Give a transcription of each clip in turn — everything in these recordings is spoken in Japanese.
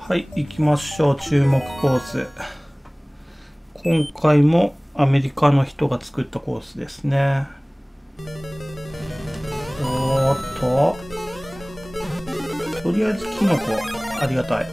はい、行きましょう。注目コース。今回もアメリカの人が作ったコースですね。おーっと。とりあえずキノコ、ありがたい。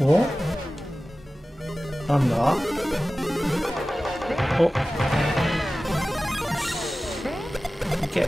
お？なんだ？お。いけえ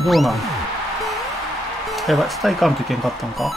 ー、どうなん？やばい、スタイカンといけんかったんか？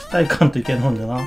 スタイカンといけんのんじゃな。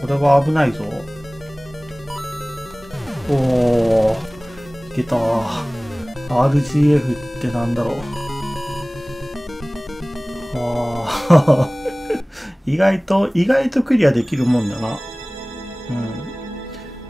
これは危ないぞ。おー、いけた。RGF ってなんだろう。あ 意外と、意外とクリアできるもんだな。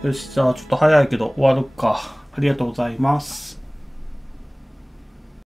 うん。よし、じゃあちょっと早いけど終わるか。ありがとうございます。